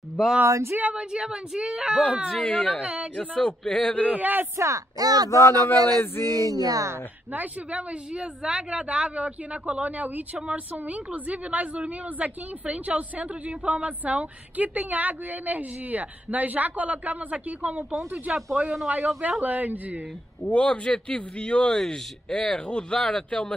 Bom dia, bom dia, bom dia! Bom dia! é. Eu sou o Pedro. E essa é, a Dona, Dona Belezinha. Belezinha. Nós tivemos dias agradáveis aqui na colônia Whitmerson. Inclusive, nós dormimos aqui em frente ao centro de informação que tem água e energia. Nós já colocamos aqui como ponto de apoio no Aioverland. O objetivo de hoje é rodar até uma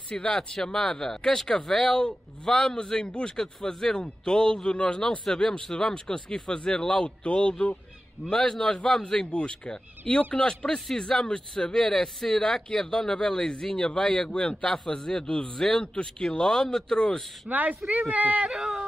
cidade chamada Cascavel. Vamos em busca de fazer um toldo. Nós não sabemos se vamos conseguir fazer lá o toldo, mas nós vamos em busca. E o que nós precisamos de saber é: será que a Dona Belezinha vai aguentar fazer 200 quilómetros? Mas primeiro...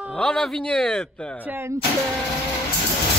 Roda a vinheta! Tchan, tchan.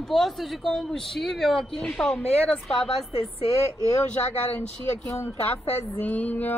Num posto de combustível aqui em Palmeiras para abastecer. Eu já garanti aqui um cafezinho.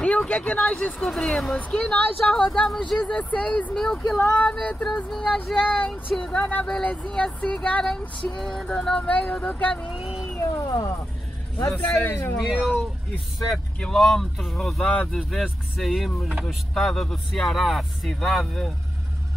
E o que que nós descobrimos? Que nós já rodamos 16 mil quilômetros, minha gente. Dona Belezinha se garantindo no meio do caminho. Mostra aí, meu amor. 16.007 quilómetros rodados desde que saímos do estado do Ceará, cidade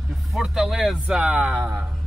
de Fortaleza.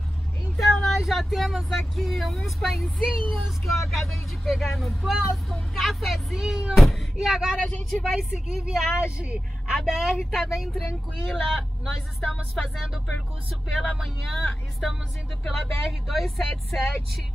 Então nós já temos aqui uns pãezinhos que eu acabei de pegar no posto, um cafezinho e agora a gente vai seguir viagem. A BR tá bem tranquila, nós estamos fazendo o percurso pela manhã, estamos indo pela BR 277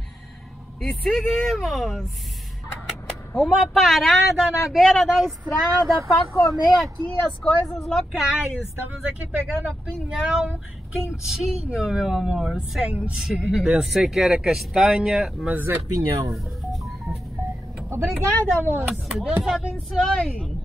e seguimos! Uma parada na beira da estrada para comer aqui as coisas locais. Estamos aqui pegando pinhão quentinho, meu amor. Sente. Pensei que era castanha, mas é pinhão. Obrigada, moço. Deus abençoe.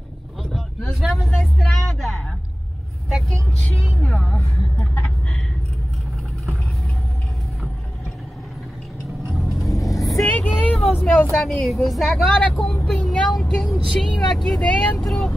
Nos vemos na estrada. Tá quentinho. Meus amigos. Agora com um pinhão quentinho aqui dentro,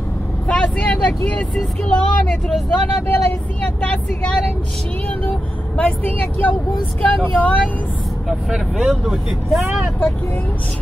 fazendo aqui esses quilômetros. Dona Belezinha tá se garantindo, mas tem aqui alguns caminhões. Tá fervendo isso. Tá, tá quente.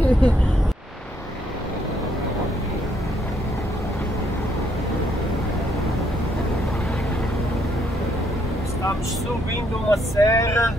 Estamos subindo uma serra.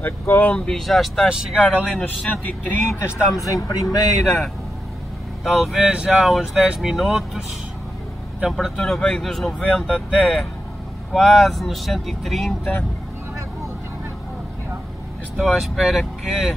A Kombi já está a chegar ali nos 130. Estamos em primeira, talvez já há uns 10 minutos. A temperatura veio dos 90 até quase nos 130. Tem um recuo, tem um recuo aqui, ó. Estou à espera que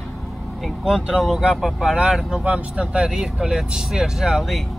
encontre um lugar para parar. Não vamos tentar ir, que olha, é descer já ali.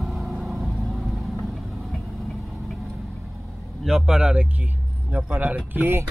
Melhor parar aqui. Melhor parar aqui.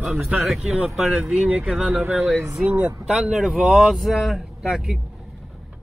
Vamos dar aqui uma paradinha que a Dona Belezinha está nervosa. Está aqui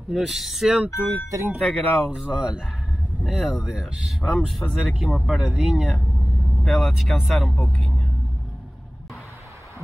nos 130 graus, olha. Meu Deus. Vamos fazer aqui uma paradinha para ela descansar um pouquinho.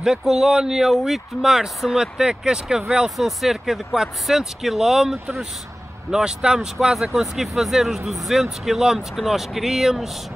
Da colónia Whitmarson até Cascavel são cerca de 400 km. Nós estamos quase a conseguir fazer os 200 km que nós queríamos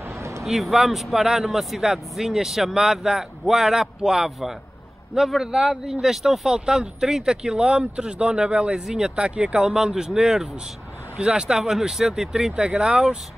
e vamos parar numa cidadezinha chamada Guarapuava. Na verdade, ainda estão faltando 30 km. Dona Belezinha está aqui acalmando os nervos, que já estava nos 130 graus.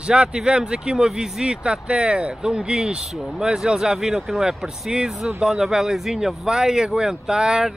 Já tivemos aqui uma visita até de um guincho, mas eles já viram que não é preciso. Dona Belezinha vai aguentar,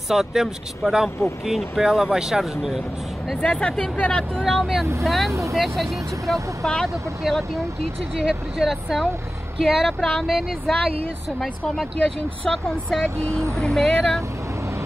só temos que esperar um pouquinho para ela baixar os nervos. Mas essa temperatura aumentando deixa a gente preocupado porque ela tem um kit de refrigeração que era para amenizar isso, mas como aqui a gente só consegue ir em primeira,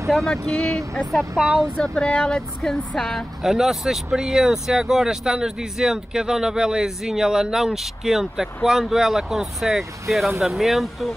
estamos aqui essa pausa para ela descansar. A nossa experiência agora está nos dizendo que a Dona Belezinha ela não esquenta quando ela consegue ter andamento,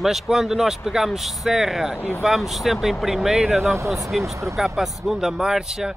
mas quando nós pegamos serra e vamos sempre em primeira, não conseguimos trocar para a segunda marcha,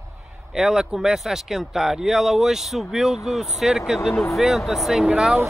ela começa a esquentar. E ela hoje subiu de cerca de 90, 100 graus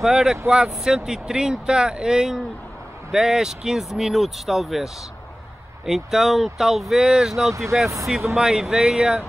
para quase 130 em 10, 15 minutos talvez. Então talvez não tivesse sido má ideia,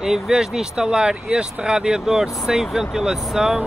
em vez de instalar este radiador sem ventilação,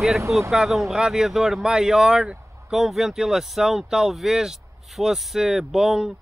ter colocado um radiador maior com ventilação talvez fosse bom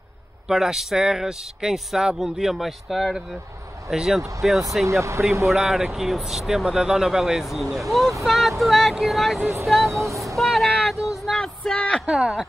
para as serras, quem sabe um dia mais tarde a gente pensa em aprimorar aqui o sistema da Dona Belezinha. O fato é que nós estamos parados na serra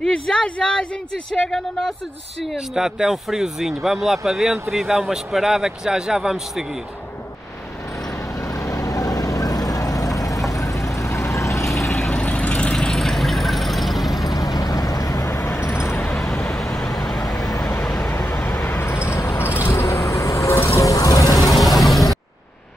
e já já a gente chega no nosso destino. Está até um friozinho, vamos lá para dentro e dar uma esperada que já já vamos seguir.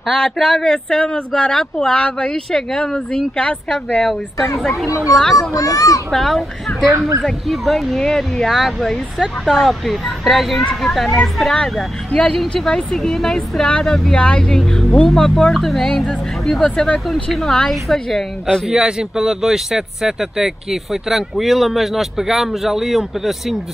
Atravessamos Guarapuava e chegamos em Cascavel. Estamos aqui no Lago Municipal, temos aqui banheiro e água, isso é top pra gente que tá na estrada. E a gente vai seguir na estrada a viagem rumo a Porto Mendes e você vai continuar aí com a gente. A viagem pela 277 até aqui foi tranquila, mas nós pegamos ali um pedacinho de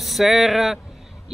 serra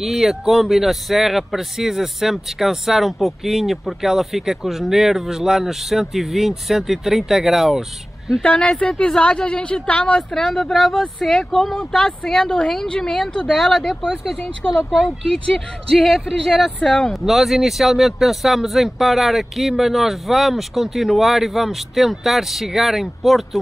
e a Kombi na serra precisa sempre descansar um pouquinho porque ela fica com os nervos lá nos 120, 130 graus. Então nesse episódio a gente está mostrando para você como está sendo o rendimento dela depois que a gente colocou o kit de refrigeração. Nós inicialmente pensámos em parar aqui, mas nós vamos continuar e vamos tentar chegar em Porto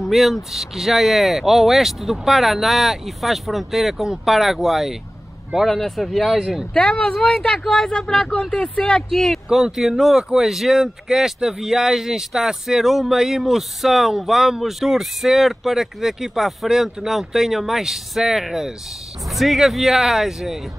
Mendes, que já é oeste do Paraná e faz fronteira com o Paraguai. Bora nessa viagem? Temos muita coisa para acontecer aqui. Continua com a gente que esta viagem está a ser uma emoção. Vamos torcer para que daqui para a frente não tenha mais serras. Siga a viagem.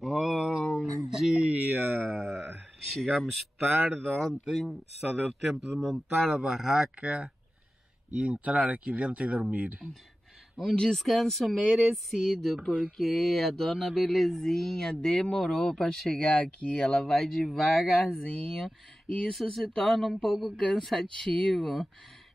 Bom dia. Chegamos tarde ontem, só deu tempo de montar a barraca e entrar aqui dentro e dormir um descanso merecido, porque a dona Belezinha demorou para chegar aqui, ela vai devagarzinho e isso se torna um pouco cansativo.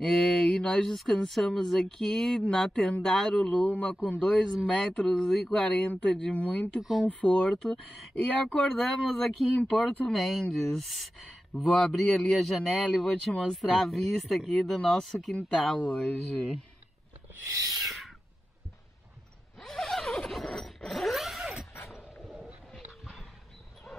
É, e nós descansamos aqui na Tendaro Luma com 2 metros e 40 de muito conforto e acordamos aqui em Porto Mendes. Vou abrir ali a janela e vou te mostrar a vista aqui do nosso quintal hoje.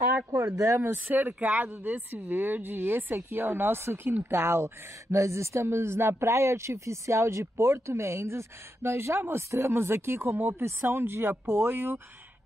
acordamos cercado desse verde e esse aqui é o nosso quintal. Nós estamos na praia artificial de Porto Mendes. Nós já mostramos aqui como opção de apoio.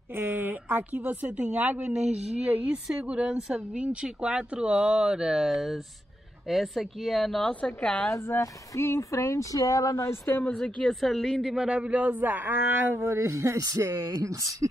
É, aqui você tem água, energia e segurança 24 horas. Essa aqui é a nossa casa e em frente a ela nós temos aqui essa linda e maravilhosa árvore, minha gente.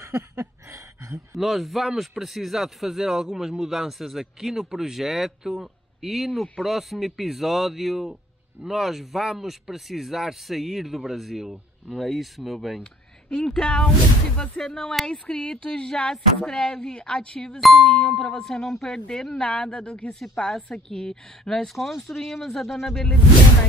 Nós vamos precisar de fazer algumas mudanças aqui no projeto e no próximo episódio nós vamos precisar sair do Brasil. Não é isso, meu bem? Então, se você não é inscrito, já se inscreve, ativa o sininho para você não perder nada do que se passa aqui. Nós construímos a Dona Belezinha na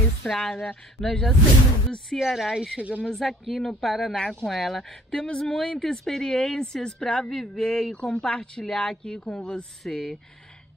estrada, nós já saímos do Ceará e chegamos aqui no Paraná com ela. Temos muitas experiências para viver e compartilhar aqui com você.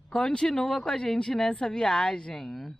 Continua com a gente nessa viagem.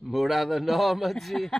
Morada nômade.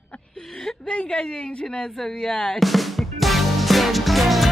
Vem com a gente nessa viagem.